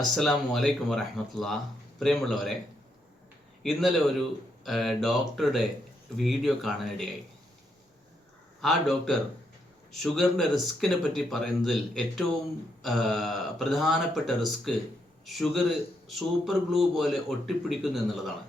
അസ്സലാമു വലൈക്കും വറഹമത്തുള്ള. പ്രിയമുള്ളവരെ ഇന്നലെ ഒരു ഡോക്ടറുടെ വീഡിയോ കാണാനിടയായി. ആ ഡോക്ടർ ഷുഗറിന്റെ റിസ്കിനെ പറ്റി പറയുന്നതിൽ ഏറ്റവും പ്രധാനപ്പെട്ട റിസ്ക് ഷുഗർ സൂപ്പർ ഗ്ലൂ പോലെ ഒട്ടിപ്പിടിക്കുന്നു എന്നുള്ളതാണ്.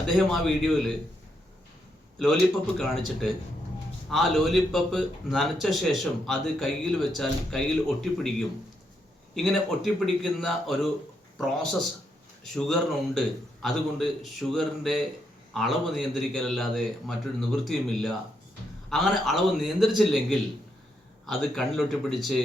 അദ്ദേഹം ആ വീഡിയോയിൽ ലോലിപ്പപ്പ് കാണിച്ചിട്ട് ആ ലോലിപ്പപ്പ് നനച്ച ശേഷം അത് കയ്യിൽ വെച്ചാൽ കയ്യിൽ ഒട്ടിപ്പിടിക്കും ഇങ്ങനെ ഒട്ടിപ്പിടിക്കുന്ന ഒരു പ്രോസസ്സ് ഷുഗറിനുണ്ട്. അതുകൊണ്ട് ഷുഗറിന്റെ അളവ് നിയന്ത്രിക്കലല്ലാതെ മറ്റൊരു നിവൃത്തിയുമില്ല. അങ്ങനെ അളവ് നിയന്ത്രിച്ചില്ലെങ്കിൽ അത് കണ്ണിലൊട്ടിപ്പിടിച്ച്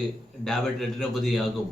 ഡയബറ്റിക് റെറ്റിനോപ്പതിയാകും.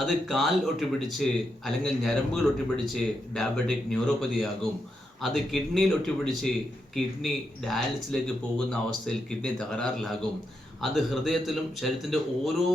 അത് കാൽ ഒട്ടിപ്പിടിച്ച് അല്ലെങ്കിൽ ഞരമ്പുകൾ ഒട്ടിപ്പിടിച്ച് ഡയബറ്റിക് ന്യൂറോപ്പതിയാകും. അത് കിഡ്നിയിൽ ഒട്ടിപ്പിടിച്ച് കിഡ്നി ഡയാലിസിലേക്ക് പോകുന്ന അവസ്ഥയിൽ കിഡ്നി തകരാറിലാകും. അത് ഹൃദയത്തിലും ശരീരത്തിന്റെ ഓരോ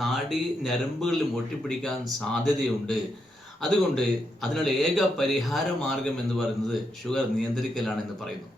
നാഡി ഞരമ്പുകളിലും ഒട്ടിപ്പിടിക്കാൻ സാധ്യതയുണ്ട്. അതുകൊണ്ട് അതിനുള്ള ഏക പരിഹാര മാർഗം എന്ന് പറയുന്നത് ഷുഗർ നിയന്ത്രിക്കലാണെന്ന് പറയുന്നു.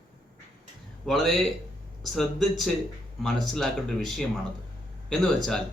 വളരെ ശ്രദ്ധിച്ച് മനസ്സിലാക്കേണ്ട ഒരു വിഷയമാണത്. എന്ന് വെച്ചാൽ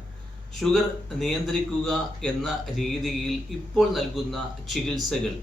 ഷുഗർ നിയന്ത്രിക്കുക എന്ന രീതിയിൽ ഇപ്പോൾ നൽകുന്ന ചികിത്സകൾ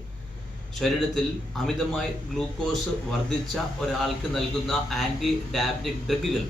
ശരീരത്തിൽ അമിതമായി ഗ്ലൂക്കോസ് വർദ്ധിച്ച ഒരാൾക്ക് നൽകുന്ന ആന്റി ഡയബറ്റിക് ഡ്രഗുകൾ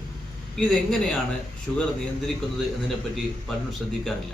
ഇതെങ്ങനെയാണ് ഷുഗർ നിയന്ത്രിക്കുന്നത് എന്നതിനെപ്പറ്റി പലരും ശ്രദ്ധിക്കാറില്ല.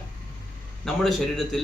നമ്മുടെ ശരീരത്തിൽ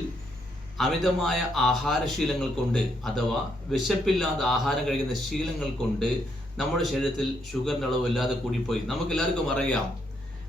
അമിതമായ ആഹാരശീലങ്ങൾ കൊണ്ട് അഥവാ വിശപ്പില്ലാതെ ആഹാരം കഴിക്കുന്ന ശീലങ്ങൾ കൊണ്ട് നമ്മുടെ ശരീരത്തിൽ ഷുഗറിന്റെ അളവ് ഇല്ലാതെ കൂടിപ്പോയി. നമുക്ക് എല്ലാവർക്കും അറിയാം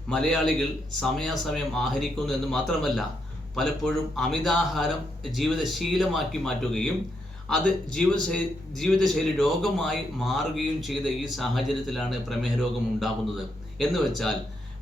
മലയാളികൾ സമയാസമയം ആഹരിക്കുന്നു എന്ന് മാത്രമല്ല പലപ്പോഴും അമിതാഹാരം ജീവിതശീലമാക്കി മാറ്റുകയും അത് ജീവിതശൈ ജീവിതശൈലി രോഗമായി മാറുകയും ചെയ്ത ഈ സാഹചര്യത്തിലാണ് പ്രമേഹ രോഗം ഉണ്ടാകുന്നത്. എന്ന് വെച്ചാൽ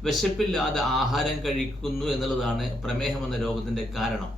വിശപ്പില്ലാതെ ആഹാരം കഴിക്കുന്നു എന്നുള്ളതാണ് പ്രമേഹം എന്ന രോഗത്തിന്റെ കാരണം.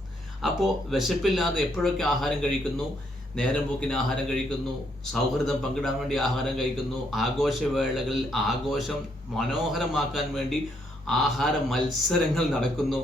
അപ്പോൾ വിശപ്പില്ലാതെ എപ്പോഴൊക്കെ ആഹാരം കഴിക്കുന്നു? നേരം പോക്കിന് ആഹാരം കഴിക്കുന്നു സൗഹൃദം പങ്കിടാൻ വേണ്ടി ആഹാരം കഴിക്കുന്നു ആഘോഷവേളകളിൽ ആഘോഷം മനോഹരമാക്കാൻ വേണ്ടി ആഹാര മത്സരങ്ങൾ നടക്കുന്നു.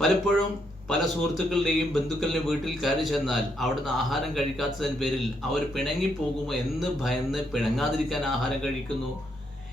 പലപ്പോഴും പല സുഹൃത്തുക്കളുടെയും ബന്ധുക്കളുടെയും വീട്ടിൽ കയറി ചെന്നാൽ അവിടുന്ന് ആഹാരം കഴിക്കാത്തതിന് പേരിൽ അവർ പിണങ്ങിപ്പോകുമോ എന്ന് ഭയന്ന് പിണങ്ങാതിരിക്കാൻ ആഹാരം കഴിക്കുന്നു.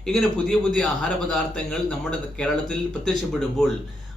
ഇങ്ങനെ പുതിയ പുതിയ ആഹാര പദാർത്ഥങ്ങൾ നമ്മുടെ കേരളത്തിൽ പ്രത്യക്ഷപ്പെടുമ്പോൾ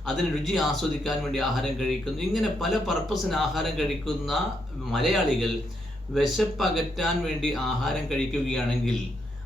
അതിന് രുചി ആസ്വദിക്കാൻ വേണ്ടി ആഹാരം കഴിക്കുന്നു. ഇങ്ങനെ പല പർപ്പസിന് ആഹാരം കഴിക്കുന്ന മലയാളികൾ വിശപ്പകറ്റാൻ വേണ്ടി ആഹാരം കഴിക്കുകയാണെങ്കിൽ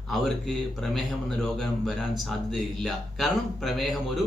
അവർക്ക് പ്രമേഹം എന്ന രോഗം വരാൻ സാധ്യതയില്ല. കാരണം പ്രമേഹം ഒരു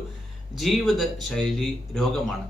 ജീവിതശൈലി രോഗമാണ്.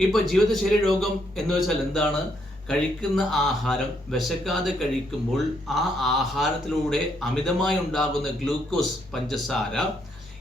ഇപ്പൊ ജീവിതശൈലി രോഗം എന്ന് വെച്ചാൽ എന്താണ്? കഴിക്കുന്ന ആഹാരം വിശക്കാതെ കഴിക്കുമ്പോൾ ആ ആഹാരത്തിലൂടെ അമിതമായി ഉണ്ടാകുന്ന ഗ്ലൂക്കോസ് പഞ്ചസാര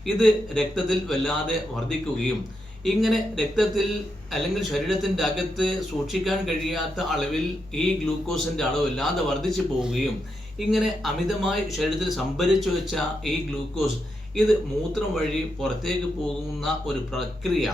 ഇത് രക്തത്തിൽ വല്ലാതെ വർദ്ധിക്കുകയും ഇങ്ങനെ രക്തത്തിൽ അല്ലെങ്കിൽ ശരീരത്തിന്റെ അകത്ത് സൂക്ഷിക്കാൻ കഴിയാത്ത അളവിൽ ഈ ഗ്ലൂക്കോസിന്റെ അളവ് വല്ലാതെ വർദ്ധിച്ചു പോവുകയും ഇങ്ങനെ അമിതമായി ശരീരത്തിൽ സംഭരിച്ചു വെച്ച ഈ ഗ്ലൂക്കോസ് ഇത് മൂത്രം വഴി പുറത്തേക്ക് പോകുന്ന ഒരു പ്രക്രിയ.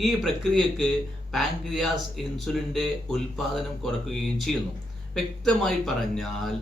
ഈ പ്രക്രിയക്ക് പാൻക്രിയാസ് ഇൻസുലിന്റെ ഉൽപാദനം കുറക്കുകയും ചെയ്യുന്നു. വ്യക്തമായി പറഞ്ഞാൽ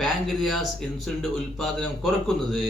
പാൻക്രിയാസ് ഇൻസുലിന്റെ ഉൽപാദനം കുറക്കുന്നത്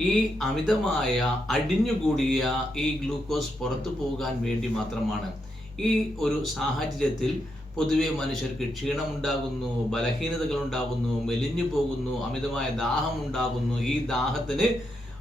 ഈ അമിതമായ അടിഞ്ഞുകൂടിയ ഈ ഗ്ലൂക്കോസ് പുറത്തു പോകാൻ വേണ്ടി മാത്രമാണ്. ഈ ഒരു സാഹചര്യത്തിൽ പൊതുവെ മനുഷ്യർക്ക് ക്ഷീണമുണ്ടാകുന്നു ബലഹീനതകൾ ഉണ്ടാകുന്നു മെലിഞ്ഞു പോകുന്നു അമിതമായ ദാഹം ഉണ്ടാകുന്നു ഈ ദാഹത്തിന്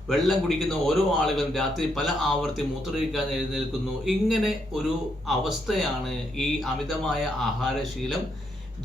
വെള്ളം കുടിക്കുന്ന ഓരോ ആളുകളും രാത്രി പല ആവർത്തി മൂത്രമൊഴിക്കാൻ എഴുന്നേൽക്കുന്നു. ഇങ്ങനെ ഒരു അവസ്ഥയാണ് ഈ അമിതമായ ആഹാരശീലം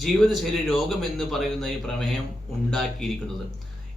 ജീവിതശൈലി രോഗം എന്ന് പറയുന്ന ഈ പ്രമേയം ഉണ്ടാക്കിയിരിക്കുന്നത്.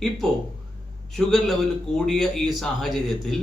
ഇപ്പോൾ ഷുഗർ ലെവൽ കൂടിയ ഈ സാഹചര്യത്തിൽ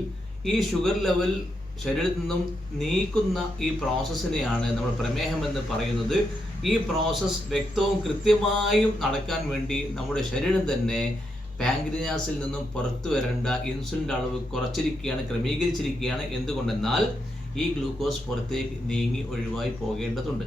ഈ ഷുഗർ ലെവൽ ശരീരത്തിൽ നിന്നും നീക്കുന്ന ഈ പ്രോസസ്സിനെയാണ് നമ്മൾ പ്രമേഹം എന്ന് പറയുന്നത്. ഈ പ്രോസസ്സ് വ്യക്തവും കൃത്യമായും നടക്കാൻ വേണ്ടി നമ്മുടെ ശരീരം തന്നെ പാങ്ക്രിയാസിൽ നിന്നും പുറത്തു വരേണ്ട ഇൻസുലിന്റെ അളവ് കുറച്ചിരിക്കുകയാണ് ക്രമീകരിച്ചിരിക്കുകയാണ്. എന്തുകൊണ്ടെന്നാൽ ഈ ഗ്ലൂക്കോസ് പുറത്തേക്ക് നീങ്ങി ഒഴിവായി പോകേണ്ടതുണ്ട്.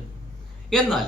എന്നാൽ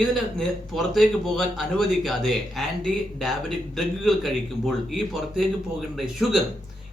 ഇതിന് പുറത്തേക്ക് പോകാൻ അനുവദിക്കാതെ ആന്റി ഡയബറ്റിക് ഡ്രഗുകൾ കഴിക്കുമ്പോൾ ഈ പുറത്തേക്ക് പോകേണ്ട ഷുഗർ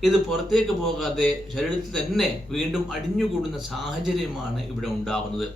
ഇത് പുറത്തേക്ക് പോകാതെ ശരീരത്തിൽ തന്നെ വീണ്ടും അടിഞ്ഞുകൂടുന്ന സാഹചര്യമാണ് ഇവിടെ ഉണ്ടാകുന്നത്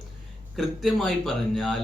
കൃത്യമായി പറഞ്ഞാൽ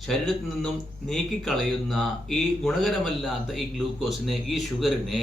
ശരീരത്തിൽ നിന്നും നീക്കിക്കളയുന്ന ഈ ഗുണകരമല്ലാത്ത ഈ ഗ്ലൂക്കോസിനെ ഈ ഷുഗറിനെ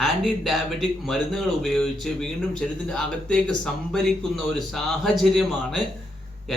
ആന്റി ഡയബറ്റിക് മരുന്നുകൾ ഉപയോഗിച്ച് വീണ്ടും ശരീരത്തിന്റെ അകത്തേക്ക് സംഭരിക്കുന്ന ഒരു സാഹചര്യമാണ്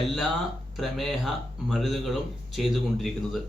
എല്ലാ പ്രമേഹ മരുന്നുകളും ചെയ്തുകൊണ്ടിരിക്കുന്നത്.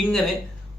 ഇങ്ങനെ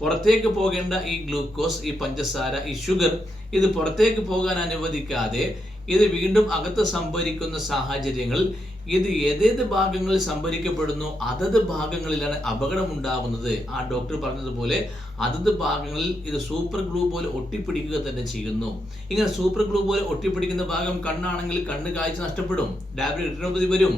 പുറത്തേക്ക് പോകേണ്ട ഈ ഗ്ലൂക്കോസ് ഈ പഞ്ചസാര ഈ ഷുഗർ ഇത് പുറത്തേക്ക് പോകാൻ അനുവദിക്കാതെ ഇത് വീണ്ടും അകത്ത് സംഭരിക്കുന്ന സാഹചര്യങ്ങളിൽ ഇത് ഏതേത് ഭാഗങ്ങളിൽ സംഭരിക്കപ്പെടുന്നു അതത് ഭാഗങ്ങളിലാണ് അപകടം ഉണ്ടാകുന്നത് ആ ഡോക്ടർ പറഞ്ഞതുപോലെ അതത് ഭാഗങ്ങളിൽ ഇത് സൂപ്പർ ഗ്ലൂ പോലെ ഒട്ടിപ്പിടിക്കുക തന്നെ ചെയ്യുന്നു. ഇങ്ങനെ സൂപ്പർ ഗ്ലൂ പോലെ ഒട്ടിപ്പിടിക്കുന്ന ഭാഗം കണ്ണാണെങ്കിൽ കണ്ണ് കാഴ്ച നഷ്ടപ്പെടും ഡയബറ്റിക് റെറ്റിനോപ്പതി വരും.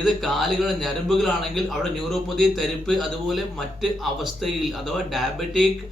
ഇത് കാലുകളുടെ ഞരമ്പുകളാണെങ്കിൽ അവിടെ ന്യൂറോപ്പതി തരിപ്പ് അതുപോലെ മറ്റ് അവസ്ഥയിൽ അഥവാ ഡയബറ്റിക്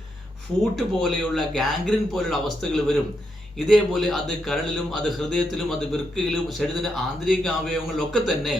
ഫൂട്ട് പോലെയുള്ള ഗാംഗ്രിൻ പോലെയുള്ള അവസ്ഥകൾ വരും. ഇതേപോലെ അത് കരളിലും അത് ഹൃദയത്തിലും അത് വൃക്കയിലും ശരീരത്തിന്റെ ആന്തരിക അവയവങ്ങളിലൊക്കെ തന്നെ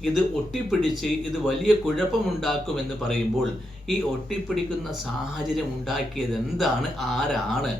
ഇത് ഒട്ടിപ്പിടിച്ച് ഇത് വലിയ കുഴപ്പമുണ്ടാക്കും എന്ന് പറയുമ്പോൾ ഈ ഒട്ടിപ്പിടിക്കുന്ന സാഹചര്യം ഉണ്ടാക്കിയത് എന്താണ്? ആരാണ്?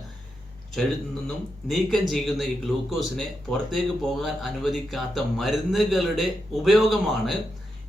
ശരീരത്തിൽ നിന്നും നീക്കം ചെയ്യുന്ന ഈ ഗ്ലൂക്കോസിനെ പുറത്തേക്ക് പോകാൻ അനുവദിക്കാത്ത മരുന്നുകളുടെ ഉപയോഗമാണ്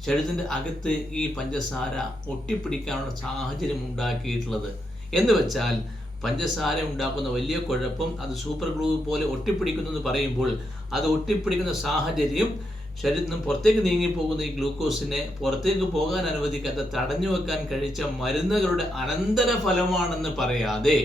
ശരീരത്തിന്റെ അകത്ത് ഈ പഞ്ചസാര ഒട്ടിപ്പിടിക്കാനുള്ള സാഹചര്യം ഉണ്ടാക്കിയിട്ടുള്ളത്. എന്ന് വെച്ചാൽ പഞ്ചസാര ഉണ്ടാക്കുന്ന വലിയ കുഴപ്പം അത് സൂപ്പർ ഗ്ലൂ പോലെ ഒട്ടിപ്പിടിക്കുന്നു എന്ന് പറയുമ്പോൾ അത് ഒട്ടിപ്പിടിക്കുന്ന സാഹചര്യം ശരീരത്തിൽ നിന്നും പുറത്തേക്ക് നീങ്ങിപ്പോകുന്ന ഈ ഗ്ലൂക്കോസിനെ പുറത്തേക്ക് പോകാൻ അനുവദിക്കാത്ത തടഞ്ഞു വെക്കാൻ കഴിച്ച മരുന്നുകളുടെ അനന്തര ഫലമാണെന്ന് പറയാതെ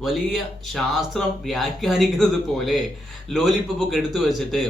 വലിയ ശാസ്ത്രം വ്യാഖ്യാനിക്കുന്നത് പോലെ ലോലിപ്പൊക്കെ എടുത്തു വെച്ചിട്ട്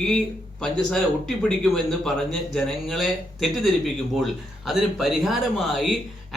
ഈ പഞ്ചസാര ഒട്ടിപ്പിടിക്കുമെന്ന് പറഞ്ഞ് ജനങ്ങളെ തെറ്റിദ്ധരിപ്പിക്കുമ്പോൾ അതിന് പരിഹാരമായി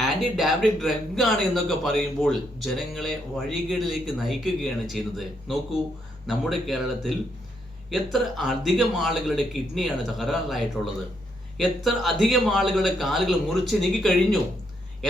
ആന്റി ഡയബറ്റിക് ഡ്രഗ് ആണ് എന്നൊക്കെ പറയുമ്പോൾ ജനങ്ങളെ വഴികേടിലേക്ക് നയിക്കുകയാണ് ചെയ്യുന്നത്. നോക്കൂ നമ്മുടെ കേരളത്തിൽ എത്ര അധികം ആളുകളുടെ കിഡ്നിയാണ് തകരാറിലായിട്ടുള്ളത്. എത്ര അധികം ആളുകളുടെ കാലുകൾ മുറിച്ച് നീക്കി കഴിഞ്ഞു.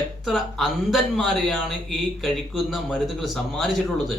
എത്ര അന്ധന്മാരെയാണ് ഈ കഴിക്കുന്ന മരുന്നുകൾ സമ്മാനിച്ചിട്ടുള്ളത്.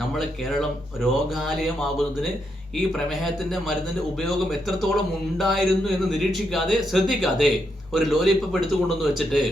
നമ്മളെ കേരളം രോഗാലയമാകുന്നതിന് ഈ പ്രമേഹത്തിന്റെ മരുന്നിന്റെ ഉപയോഗം എത്രത്തോളം ഉണ്ടായിരുന്നു എന്ന് നിരീക്ഷിക്കാതെ ശ്രദ്ധിക്കാതെ ഒരു ലോലിപ്പപ്പ് എടുത്തുകൊണ്ടെന്ന് വെച്ചിട്ട്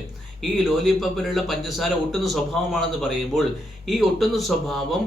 ഈ ലോലിപ്പപ്പിലുള്ള പഞ്ചസാര ഒട്ടുന്ന സ്വഭാവമാണെന്ന് പറയുമ്പോൾ ഈ ഒട്ടുന്ന സ്വഭാവം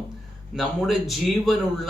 നമ്മുടെ ജീവനുള്ള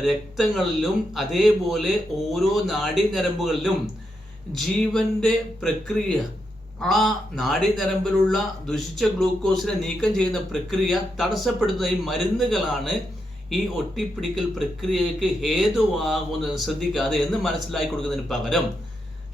രക്തങ്ങളിലും അതേപോലെ ഓരോ നാഡീനരമ്പുകളിലും ജീവന്റെ പ്രക്രിയ ആ നാഡീനരമ്പിലുള്ള ദുഷിച്ച ഗ്ലൂക്കോസിനെ നീക്കം ചെയ്യുന്ന പ്രക്രിയ തടസ്സപ്പെടുത്തുന്ന ഈ മരുന്നുകളാണ് ഈ ഒട്ടിപ്പിടിക്കൽ പ്രക്രിയയ്ക്ക് ഹേതുവാകുന്നത് ശ്രദ്ധിക്കാതെ എന്ന് മനസ്സിലാക്കി കൊടുക്കുന്നതിന് പകരം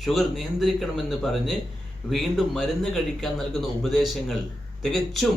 ഷുഗർ നിയന്ത്രിക്കണമെന്ന് പറഞ്ഞ് വീണ്ടും മരുന്ന് കഴിക്കാൻ നൽകുന്ന ഉപദേശങ്ങൾ തികച്ചും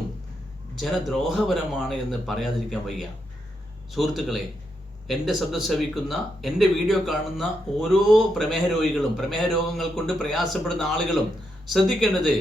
ജനദ്രോഹപരമാണ് എന്ന് പറയാതിരിക്കാൻ വയ്യ. സുഹൃത്തുക്കളെ എന്റെ ശബ്ദം ശ്രവിക്കുന്ന എന്റെ വീഡിയോ കാണുന്ന ഓരോ പ്രമേഹ രോഗികളും പ്രമേഹ രോഗങ്ങൾ കൊണ്ട് പ്രയാസപ്പെടുന്ന ആളുകളും ശ്രദ്ധിക്കേണ്ടത്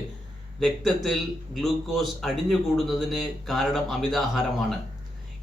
രക്തത്തിൽ ഗ്ലൂക്കോസ് അടിഞ്ഞുകൂടുന്നതിന് കാരണം അമിതാഹാരമാണ്.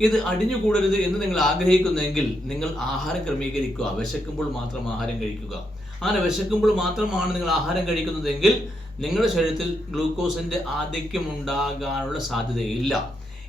ഇത് അടിഞ്ഞു കൂടരുത് എന്ന് നിങ്ങൾ ആഗ്രഹിക്കുന്നെങ്കിൽ നിങ്ങൾ ആഹാരം ക്രമീകരിക്കുക. വിശക്കുമ്പോൾ മാത്രം ആഹാരം കഴിക്കുക. അങ്ങനെ വിശക്കുമ്പോൾ മാത്രമാണ് നിങ്ങൾ ആഹാരം കഴിക്കുന്നതെങ്കിൽ നിങ്ങളുടെ ശരീരത്തിൽ ഗ്ലൂക്കോസിന്റെ ആധിക്യം ഉണ്ടാകാനുള്ള സാധ്യതയില്ല.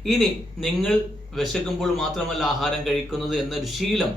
ഇനി നിങ്ങൾ വിശക്കുമ്പോൾ മാത്രമല്ല ആഹാരം കഴിക്കുന്നത് എന്നൊരു ശീലം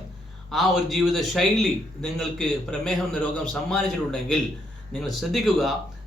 ആ ഒരു ജീവിത ശൈലി നിങ്ങൾക്ക് പ്രമേഹം എന്ന രോഗം സമ്മാനിച്ചിട്ടുണ്ടെങ്കിൽ നിങ്ങൾ ശ്രദ്ധിക്കുക.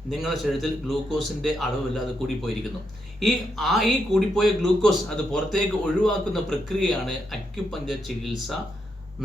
നിങ്ങളുടെ ശരീരത്തിൽ ഗ്ലൂക്കോസിന്റെ അളവില്ല അത് കൂടിപ്പോയിരിക്കുന്നു. ഈ ആ ഈ കൂടിപ്പോയ ഗ്ലൂക്കോസ് അത് പുറത്തേക്ക് ഒഴിവാക്കുന്ന പ്രക്രിയയാണ് അക്യുപഞ്ചർ ചികിത്സ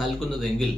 നൽകുന്നതെങ്കിൽ.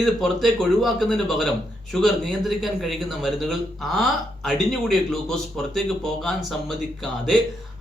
ഇത് പുറത്തേക്ക് ഒഴിവാക്കുന്നതിന് പകരം ഷുഗർ നിയന്ത്രിക്കാൻ കഴിക്കുന്ന മരുന്നുകൾ ആ അടിഞ്ഞുകൂടിയ ഗ്ലൂക്കോസ് പുറത്തേക്ക് പോകാൻ സമ്മതിക്കാതെ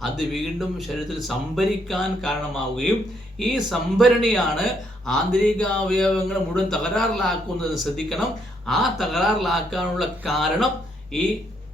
അത് വീണ്ടും ശരീരത്തിൽ സംഭരിക്കാൻ കാരണമാവുകയും ഈ സംഭരണിയാണ് ആന്തരിക അവയവങ്ങൾ മുഴുവൻ തകരാറിലാക്കുന്നത് ശ്രദ്ധിക്കണം. ആ തകരാറിലാക്കാനുള്ള കാരണം ഈ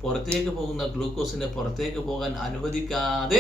പുറത്തേക്ക് പോകുന്ന ഗ്ലൂക്കോസിനെ പുറത്തേക്ക് പോകാൻ അനുവദിക്കാതെ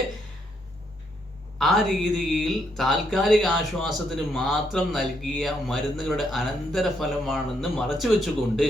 ആ രീതിയിൽ താൽക്കാലിക ആശ്വാസത്തിന് മാത്രം നൽകിയ മരുന്നുകളുടെ അനന്തരഫലമാണെന്ന് മറച്ചു വെച്ചുകൊണ്ട്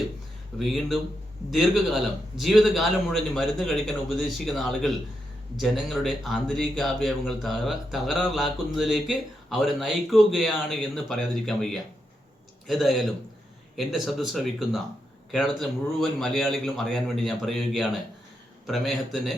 വീണ്ടും ദീർഘകാലം ജീവിതകാലം മുഴുവൻ മരുന്ന് കഴിക്കാൻ ഉപദേശിക്കുന്ന ആളുകൾ ജനങ്ങളുടെ ആന്തരികാവയവങ്ങൾ തകര തകരാറിലാക്കുന്നതിലേക്ക് അവരെ നയിക്കുകയാണ് എന്ന് പറയാതിരിക്കാൻ വയ്യ. ഏതായാലും എന്റെ ശ്രദ്ധ ശ്രവിക്കുന്ന കേരളത്തിലെ മുഴുവൻ മലയാളികളും അറിയാൻ വേണ്ടി ഞാൻ പറയുകയാണ്. പ്രമേഹത്തിന്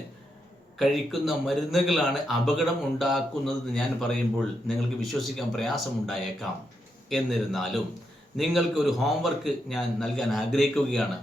കഴിക്കുന്ന മരുന്നുകളാണ് അപകടം ഉണ്ടാക്കുന്നത് ഞാൻ പറയുമ്പോൾ നിങ്ങൾക്ക് വിശ്വസിക്കാൻ പ്രയാസമുണ്ടായേക്കാം. എന്നിരുന്നാലും നിങ്ങൾക്ക് ഒരു ഹോംവർക്ക് ഞാൻ നൽകാൻ ആഗ്രഹിക്കുകയാണ്.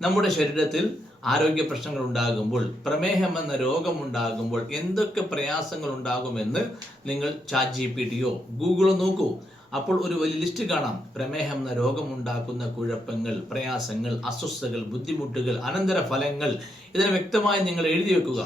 നമ്മുടെ ശരീരത്തിൽ ആരോഗ്യ പ്രശ്നങ്ങൾ ഉണ്ടാകുമ്പോൾ പ്രമേഹം എന്ന രോഗം ഉണ്ടാകുമ്പോൾ എന്തൊക്കെ പ്രയാസങ്ങൾ ഉണ്ടാകുമെന്ന് നിങ്ങൾ ചാറ്റ് ജി പി ടിയോ ഗൂഗിളോ നോക്കൂ. അപ്പോൾ ഒരു വലിയ ലിസ്റ്റ് കാണാം. പ്രമേഹം എന്ന രോഗം ഉണ്ടാക്കുന്ന കുഴപ്പങ്ങൾ പ്രയാസങ്ങൾ അസ്വസ്ഥകൾ ബുദ്ധിമുട്ടുകൾ അനന്തര ഫലങ്ങൾ ഇതിനെ വ്യക്തമായി നിങ്ങൾ എഴുതി വെക്കുക.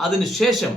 അതിനുശേഷം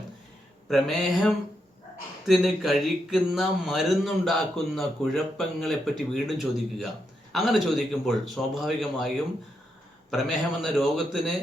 പ്രമേഹത്തിന് കഴിക്കുന്ന മരുന്നുണ്ടാക്കുന്ന കുഴപ്പങ്ങളെ പറ്റി വീണ്ടും ചോദിക്കുക. അങ്ങനെ ചോദിക്കുമ്പോൾ സ്വാഭാവികമായും പ്രമേഹം എന്ന രോഗത്തിന്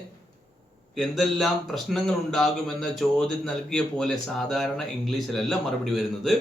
എന്തെല്ലാം പ്രശ്നങ്ങൾ ഉണ്ടാകുമെന്ന ചോദ്യം നൽകിയ പോലെ സാധാരണ ഇംഗ്ലീഷിലല്ല മറുപടി വരുന്നത്.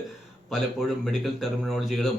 പലപ്പോഴും മെഡിക്കൽ ടെർമിനോളജികളും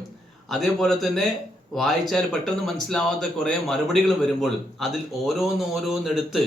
അതേപോലെ തന്നെ വായിച്ചാൽ പെട്ടെന്ന് മനസ്സിലാവാത്ത കുറേ മറുപടികൾ വരുമ്പോൾ അതിൽ ഓരോന്ന് ഓരോന്നെടുത്ത്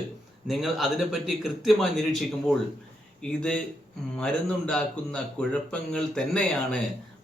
നിങ്ങൾ അതിനെപ്പറ്റി കൃത്യമായി നിരീക്ഷിക്കുമ്പോൾ ഇത് മരുന്നുണ്ടാക്കുന്ന കുഴപ്പങ്ങൾ തന്നെയാണ്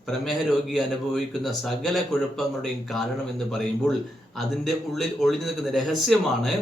പ്രമേഹ രോഗി അനുഭവിക്കുന്ന സകല കുഴപ്പങ്ങളുടെയും കാരണം എന്ന് പറയുമ്പോൾ അതിന്റെ ഉള്ളിൽ ഒളിഞ്ഞു നിൽക്കുന്ന രഹസ്യമാണ്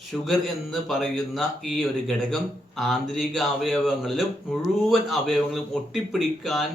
ഷുഗർ എന്ന് പറയുന്ന ഈ ഒരു ഘടകം. ആന്തരിക അവയവങ്ങളിലും മുഴുവൻ അവയവങ്ങളിലും ഒട്ടിപ്പിടിക്കാൻ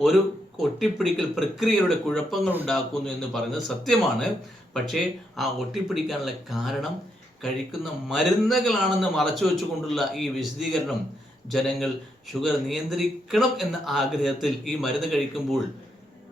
ഒരു ഒട്ടിപ്പിടിക്കൽ പ്രക്രിയയുടെ കുഴപ്പങ്ങൾ ഉണ്ടാക്കുന്നു എന്ന് പറയുന്നത് സത്യമാണ്. പക്ഷേ ആ ഒട്ടിപ്പിടിക്കാനുള്ള കാരണം കഴിക്കുന്ന മരുന്നുകളാണെന്ന് മറച്ചു വെച്ചുകൊണ്ടുള്ള ഈ വിശദീകരണം ജനങ്ങൾ ഷുഗർ നിയന്ത്രിക്കണം എന്ന ആഗ്രഹത്തിൽ ഈ മരുന്ന് കഴിക്കുമ്പോൾ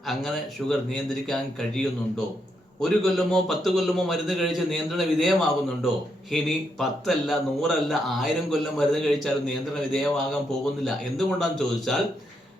അങ്ങനെ ഷുഗർ നിയന്ത്രിക്കാൻ കഴിയുന്നുണ്ടോ? ഒരു കൊല്ലമോ പത്ത് കൊല്ലമോ മരുന്ന് കഴിച്ച് നിയന്ത്രണ വിധേയമാകുന്നുണ്ടോ? ഇനി പത്തല്ല നൂറല്ല ആയിരം കൊല്ലം മരുന്ന് കഴിച്ചാലും നിയന്ത്രണ വിധേയമാകാൻ പോകുന്നില്ല. എന്തുകൊണ്ടാന്ന് ചോദിച്ചാൽ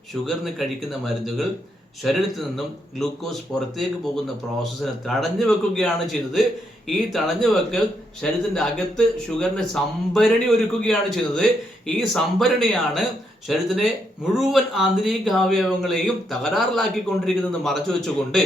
ഷുഗറിന് കഴിക്കുന്ന മരുന്നുകൾ ശരീരത്തിൽ നിന്നും ഗ്ലൂക്കോസ് പുറത്തേക്ക് പോകുന്ന പ്രോസസ്സിനെ തടഞ്ഞു വെക്കുകയാണ് ചെയ്തത് ഈ തടഞ്ഞു വെക്കൽ ശരീരത്തിന്റെ അകത്ത് ഷുഗറിന്റെ സംഭരണി ഒരുക്കുകയാണ് ചെയ്യുന്നത്. ഈ സംഭരണിയാണ് ശരീരത്തിന്റെ മുഴുവൻ ആന്തരിക അവയവങ്ങളെയും തകരാറിലാക്കിക്കൊണ്ടിരിക്കുന്നത് മറച്ചു വെച്ചുകൊണ്ട്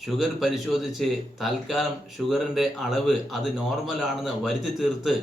ഷുഗർ പരിശോധിച്ച് തൽക്കാലം ഷുഗറിന്റെ അളവ് അത് നോർമൽ ആണെന്ന് വരുത്തി തീർത്ത്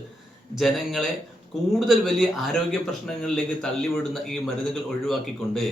ജനങ്ങളെ കൂടുതൽ വലിയ ആരോഗ്യ പ്രശ്നങ്ങളിലേക്ക് തള്ളിവിടുന്ന ഈ മരുന്നുകൾ ഒഴിവാക്കിക്കൊണ്ട്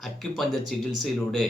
അക്യുപഞ്ചർ ചികിത്സയിലൂടെ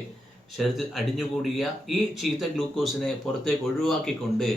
ശരീരത്തിൽ അടിഞ്ഞുകൂടിയ ഈ ചീത്ത ഗ്ലൂക്കോസിനെ പുറത്തേക്ക് ഒഴിവാക്കിക്കൊണ്ട്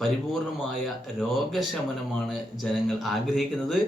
പരിപൂർണമായ രോഗശമനമാണ് ജനങ്ങൾ ആഗ്രഹിക്കുന്നത്.